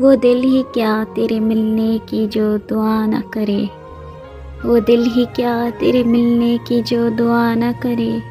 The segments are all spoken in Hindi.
वो दिल ही क्या तेरे मिलने की जो दुआ न करे? वो दिल ही क्या तेरे मिलने की जो दुआ न करे?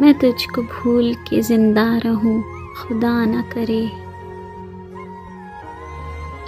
मैं तुझको भूल के ज़िंदा रहूँ, खुदा न करे।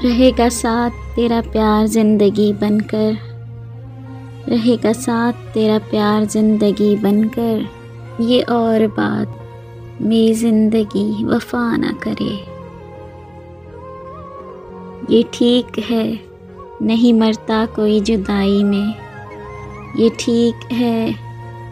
रहेगा साथ तेरा प्यार ज़िंदगी बनकर। रहेगा साथ तेरा प्यार ज़िंदगी बनकर। ये और बात, मेरी ज़िंदगी वफा न करे। ये ठीक है, नहीं मरता कोई जुदाई में। ये ठीक है,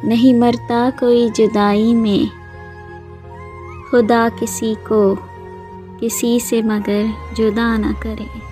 नहीं मरता कोई जुदाई में। खुदा किसी को, किसी से मगर जुदा ना करे।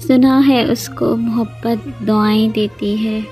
सुना है उसको मोहब्बत दुआएँ देती है।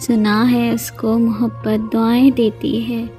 सुना है उसको मोहब्बत दुआएँ देती है।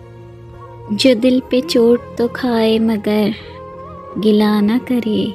जो दिल पे चोट तो खाए मगर गिला न करे।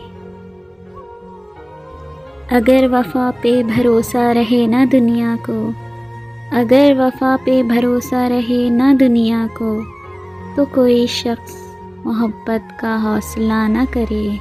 अगर वफ़ा पे भरोसा रहे ना दुनिया को, अगर वफ़ा पे भरोसा रहे ना दुनिया को तो कोई शख्स मोहब्बत का हौसला न करे।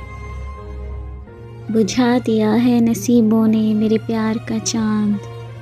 बुझा दिया है नसीबों ने मेरे प्यार का चाँद।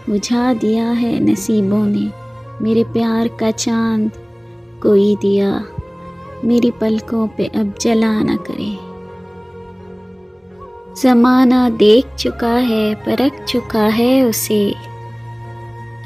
बुझा दिया है नसीबों ने मेरे प्यार का चाँद। कोई दिया मेरी पलकों पे अब जला न करे। ज़माना देख चुका है, परख चुका है उसे।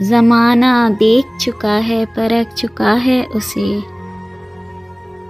ज़माना देख चुका है, परख चुका है उसे।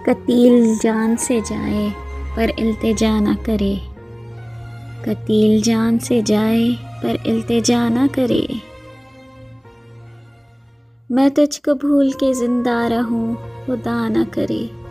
कतील जान से जाए, पर इल्तिजा ना करे। कतील जान से जाए, पर इल्तिजा ना करे। मैं तुझको भूल के ज़िंदा रहूँ, खुदा ना करे।